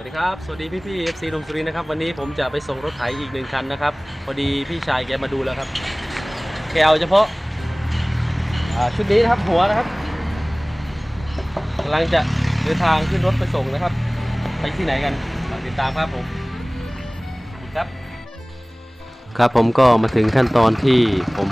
วัสดีครับ สวัสดีพี่พี่เอฟซีนมสุรินทร์นะครับ วันนี้ผมจะไปส่งรถไถอีกหนึ่งคันนะครับ พอดีพี่ชายแกมาดูแล้วครับ แกเอาเฉพาะอ่าชุดนี้นะครับหัวนะครับกำลังจะเดินทางขึ้นรถไปส่งนะครับ ไปที่ไหนกันติดตามครับผมครับ ครับผมก็มาถึงขั้นตอนที่ผม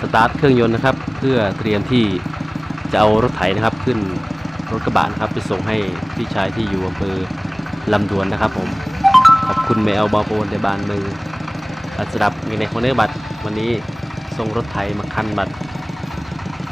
สตาร์ทเครื่องยนต์นะครับ เพื่อเตรียมที่จะเอารถไถนะครับขึ้น รถกระบะนะครับ ไปส่งให้พี่ชายที่อยู่อำเภอลำดวนนะครับ ผม ขอบคุณแมวบอโปนในบานมืออัสดับมีในคอนเนอร์บัตรวันนี้ส่งรถไถมาคันบัตร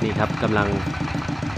นี่ครับกำลัง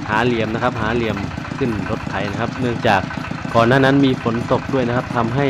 หาเหลี่ยมนะครับ หาเหลี่ยมขึ้นรถไถนะครับ เนื่องจากก่อนหน้านั้นมีฝนตกด้วยนะครับทำให้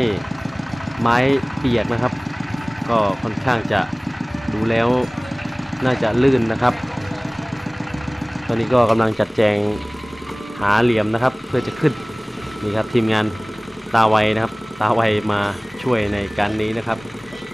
ไม้เปียกนะครับ ก็ค่อนข้างจะดูแล้วน่าจะลื่นนะครับ ตอนนี้ก็กำลังจัดแจงาเหลี่ยมนะครับ เพื่อจะขึ้นนี่ครับทีมงานตาไวนะครับ ตาไวมาช่วยในการนี้นะครับ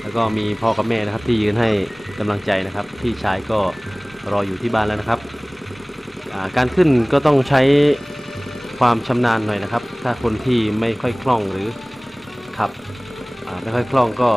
แล้วก็มีพ่อกับแม่นะครับที่ยืนให้กำลังใจนะครับพี่ชายก็รออยู่ที่บ้านแล้วนะครับการขึ้นก็ต้องใช้ความชำนาญหน่อยนะครับ ถ้าคนที่ไม่ค่อยคล่องหรือขับไม่ค่อยคล่องก็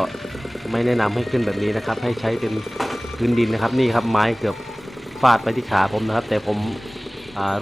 ไม่แนะนำให้ขึ้นแบบนี้นะครับ ให้ใช้เป็นพื้นดินนะครับ นี่ครับไม้เกือบฟาดไปที่ขาผมนะครับ แต่ผม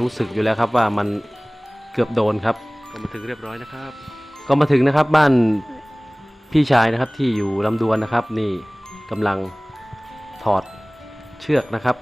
รู้สึกอยู่แล้วครับว่ามันเกือบโดนครับ ก็มาถึงเรียบร้อยนะครับ ก็มาถึงนะครับบ้านพี่ชายนะครับที่อยู่ลำดวนนะครับ นี่กำลังถอดเชือกนะครับ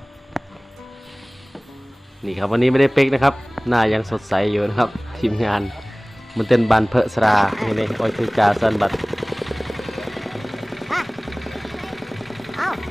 นี่ครับวันนี้ไม่ได้เป๊กนะครับ หน้ายังสดใสอยู่นะครับ ทีมงานมันเต้นบันเพอสรานี่นี่ออยคือกาซันบัต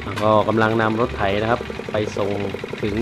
แล้วก็กำลังนำรถไถนะครับ ไปส่งถึง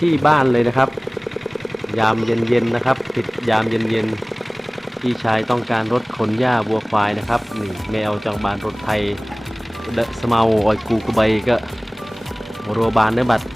ที่บ้านเลยนะครับ ยามเย็นๆนะครับปิดยามเย็นๆพี่ชายต้องการรถขนหญ้าวัวควายนะครับนี่แมวจังบานรถไทยเดสมาออยกูกระใบก็รัวบานเนื้อบัตร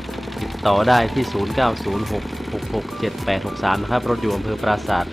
ติดต่อได้ที่ 0906667863 นะครับ รถอยู่อำเภอปราศาสตร์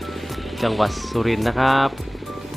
จังหวัดสุรินทร์นะครับ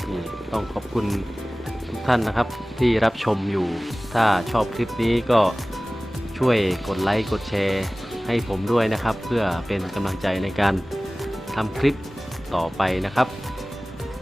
นี่ต้องขอบคุณทุกท่านนะครับที่รับชมอยู่ ถ้าชอบคลิปนี้ก็ช่วยกดไลค์ กดแชร์ ให้ผมด้วยนะครับ เพื่อเป็นกำลังใจในการทำคลิปต่อไปนะครับ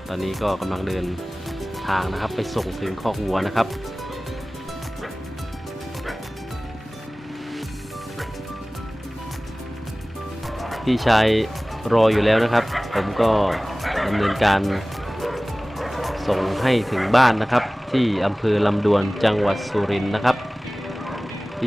ตอนนี้ก็กำลังเดินทางนะครับ ไปส่งถึงคอกวัวนะครับพี่ชายรออยู่แล้วนะครับ ผมก็ดำเนินการส่งให้ถึงบ้านนะครับ ที่อำเภอลำดวนจังหวัดสุรินทร์นะครับ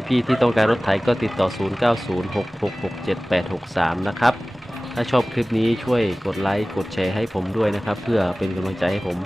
พี่ๆที่ต้องการรถไถก็ติดต่อ 0906667863 นะครับ ถ้าชอบคลิปนี้ช่วยกดไลค์กดแชร์ให้ผมด้วยนะครับ เพื่อเป็นกำลังใจให้ผม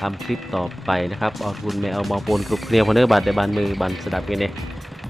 ทำคลิปต่อไปนะครับออทุนไม่เอามาปนกรุบเกลียวพเนอร์บัตรในบานมือบันสดับกันเนี่ย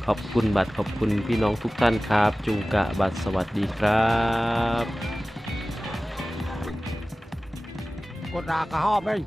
ขอบคุณบัตรขอบคุณพี่น้องทุกท่านครับ จูกะบัตรสวัสดีครับ กดรากระหอบเลย